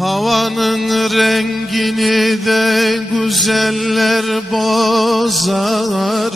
Havanın rengini de güzeller bozar.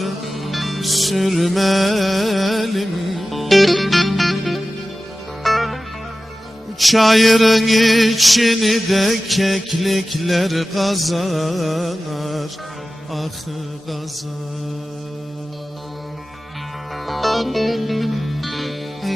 Sürmelim Çayırın içini de keklikler kazanır Ah kazanır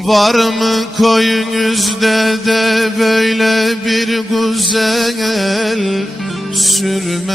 Var mı koyunuzda de böyle bir güzel? Sürmelim.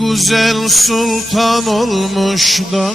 Güzel sultan olmuş da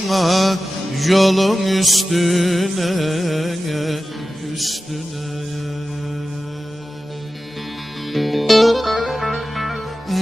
yolun üstüne üstüne.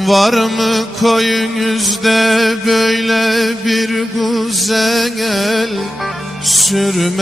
Var mı koyunuzda böyle bir güzel sürmelim.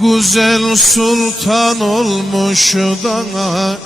Güzel sultan olmuş da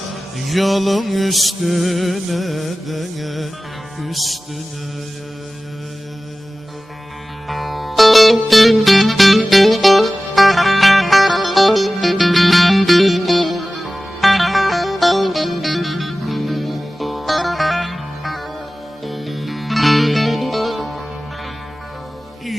yolun üstüne de üstüne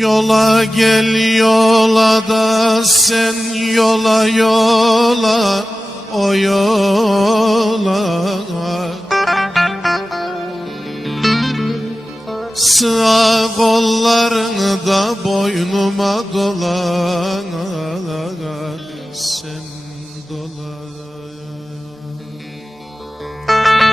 Yola gel yola da sen yola yola o yola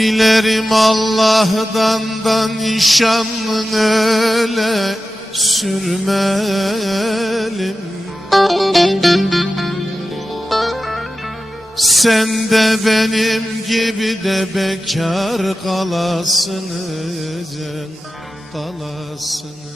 Dilerim Allah'tan da nişanlın öyle sürmelim Sen de benim gibi de bekar kalasınız Kalasınız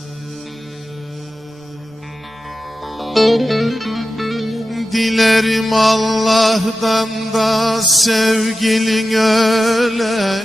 Dilerim Allah'tan da sevgilin öyle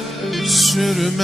sürmelim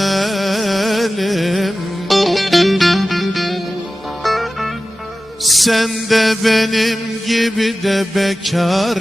Sen de benim gibi de bekar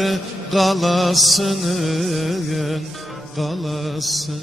kalasın kalasın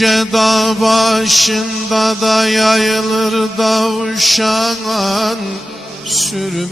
Yüce dağ başında da yayılır davşan sürmelim.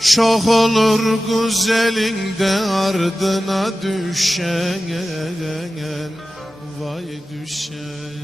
Çok olur güzelin de ardına düşen Vay düşen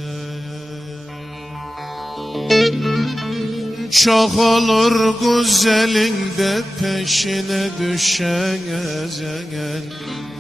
çok olur güzelin de peşine düşen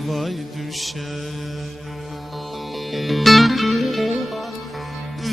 Vay düşen.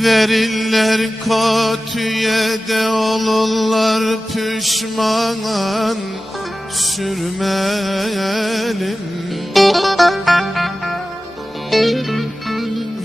Verirler kötüye de olurlar pişman Sürmelim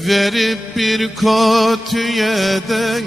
Verip bir kötüye de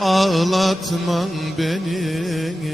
ağlatman beni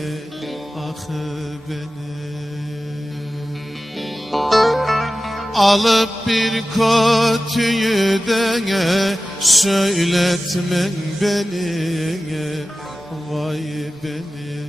Ah beni. Alıp bir kötüyü de söyletmen beni Vay beni